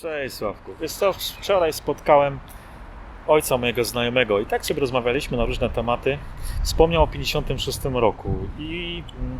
Cześć Sławku. Wiesz co, wczoraj spotkałem ojca mojego znajomego i tak sobie rozmawialiśmy na różne tematy. Wspomniał o 56 roku i mm,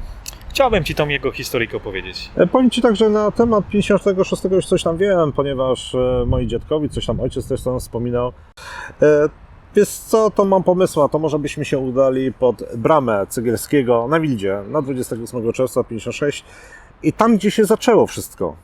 chciałbym Ci tą jego historyjkę opowiedzieć. E, Powiem Ci tak, że na temat 56 już coś tam wiem, ponieważ e, moi dziadkowi, coś tam ojciec też tam wspominał. E, Wiesz co, to mam pomysł, a to może byśmy się udali pod bramę Cegielskiego na Wildzie na 28 czerwca 56 i tam, gdzie się zaczęło wszystko.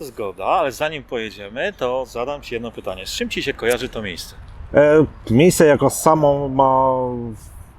Zgoda, ale zanim pojedziemy, to zadam Ci jedno pytanie. Z czym Ci się kojarzy to miejsce? E, Miejsce jako samo ma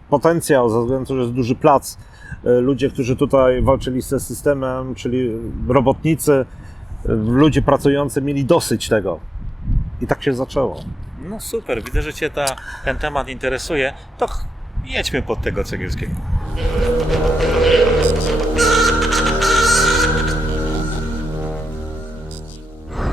potencjał, ze względu na to, że jest duży plac. E, Ludzie, którzy tutaj walczyli ze systemem, czyli robotnicy, e, ludzie pracujący mieli dosyć tego. I tak się zaczęło. No super, widzę, że Cię ta, ten temat interesuje. To jedźmy pod tego Cegielskiego.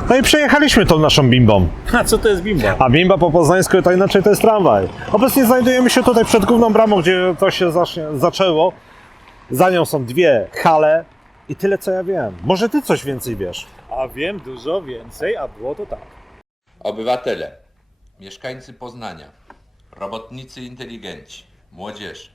No i przejechaliśmy tą naszą bimbą. A co to jest bimba? A bimba po poznańsku to inaczej to jest tramwaj. Obecnie znajdujemy się tutaj przed główną bramą, gdzie to się zacznie, zaczęło. Za nią są dwie hale i tyle co ja wiem. Może ty coś więcej wiesz? A wiem dużo więcej, a było to tak. Obywatele, mieszkańcy Poznania, robotnicy inteligenci, młodzież.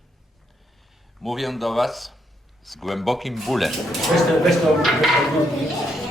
Mówię do Was z głębokim bólem. Weź to, weź to, weź to.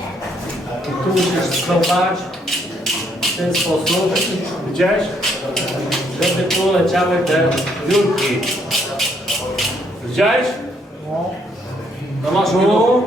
I tu musisz złapać w ten sposób, gdzieś, żeby tu leciały te dziurki. Widziałeś? No masz tu.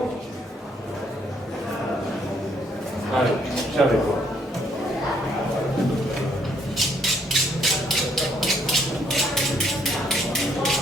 Ale, siadaj tu.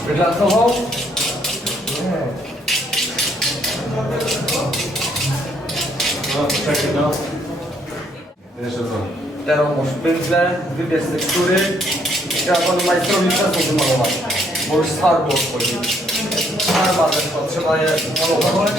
Wylasował? No, czekaj, no. Jeszcze co? Teraz masz pędzle, wybierz tekstury. Ja panu majstrowi krzesło wymalować, bo już z farby odchodzi. Farba też trzeba je malować.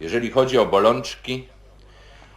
Jeżeli chodzi o bolączki,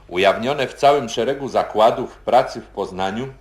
ujawnione w całym szeregu zakładów pracy w Poznaniu,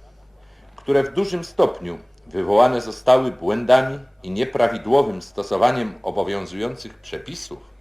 które w dużym stopniu wywołane zostały błędami i nieprawidłowym stosowaniem obowiązujących przepisów,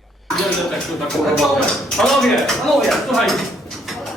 Taką robotę. Panowie, panowie, słuchaj.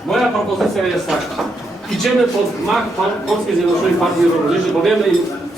Moja propozycja jest taka. Idziemy pod mak Polskiej Zjednoczonej Partii Robotniczej, bo wiemy,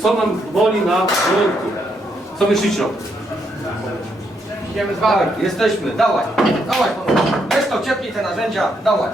co nam woli na rynku. Co myślicie o tym? Idziemy z wami, jesteśmy, dawaj, dawaj panowie. Weź to, ciepnij te narzędzia, dawaj.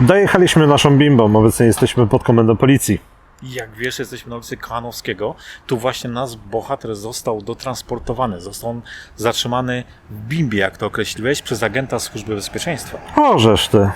Dojechaliśmy naszą bimbą, obecnie jesteśmy pod komendą policji. Jak wiesz, jesteśmy na ulicy Kołanowskiego. Tu właśnie nasz bohater został dotransportowany. Został on zatrzymany w bimbie, jak to określiłeś, przez agenta Służby Bezpieczeństwa. Możesz ty.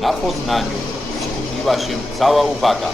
na Poznaniu skupiła się cała uwaga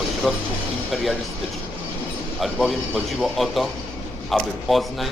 ośrodków imperialistycznych, albowiem chodziło o to, aby Poznań,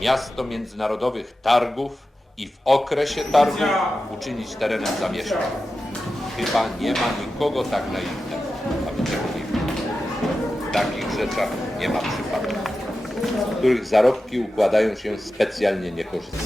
miasto międzynarodowych targów i w okresie targów uczynić terenem zamieszkań. Chyba nie ma nikogo tak naiwnego, rzeczach nie ma przypadków, w których zarobki układają się specjalnie niekorzystnie.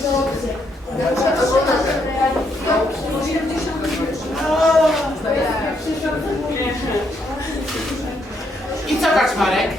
I co Kaczmarek?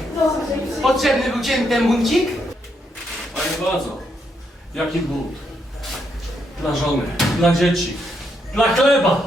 Potrzebny był ci ten buncik? Panie władzo, jaki bunt? Dla żony, dla dzieci, dla chleba.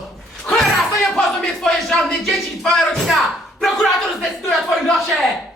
Cholera, stoją po mnie twoje żadne dzieci, twoja rodzina! Prokurator zdecyduje o twoim losie!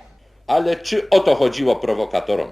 Ale czy o to chodziło prowokatorom?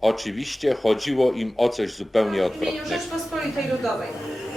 Oczywiście chodziło im o coś zupełnie W imieniu odwrotnego. Rzeczpospolitej Ludowej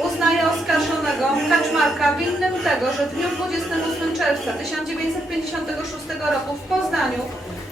uznaje oskarżonego Kaczmarka winnym tego, że w dniu 28 czerwca 1956 roku w Poznaniu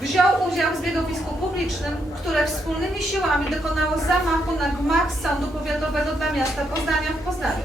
wziął udział w zbiegowisku publicznym, które wspólnymi siłami dokonało zamachu na gmach Sądu Powiatowego dla miasta Poznania w Poznaniu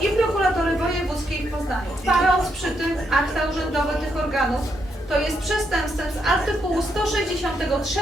i prokuratury wojewódzkiej w Poznaniu, paląc przy tym akta urzędowe tych organów, to jest przestępstwem z artykułu 163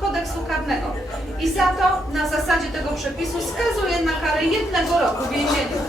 kodeksu karnego. I za to na zasadzie tego przepisu skazuje na karę jednego roku więzienia.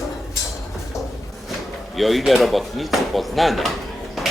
I o ile robotnicy Poznania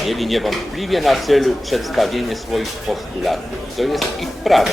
mieli niewątpliwie na celu przedstawienie swoich postulatów, co jest ich prawem,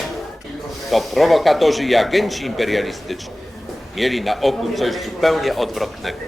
to prowokatorzy i agenci imperialistyczni mieli na oku coś zupełnie odwrotnego.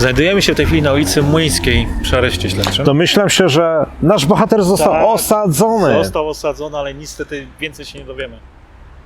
Znajdujemy się w tej chwili na ulicy Młyńskiej przy areszcie śledczym. Domyślam się, że nasz bohater został Tak. osadzony. Został osadzony, ale niestety więcej się nie dowiemy.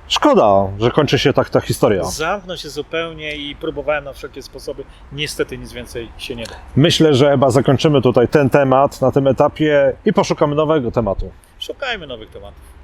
Szkoda, że kończy się tak ta historia. Zamknął się zupełnie i próbowałem na wszelkie sposoby. Niestety nic więcej się nie da. Myślę, że chyba zakończymy tutaj ten temat na tym etapie i poszukamy nowego tematu. Szukajmy nowych tematów.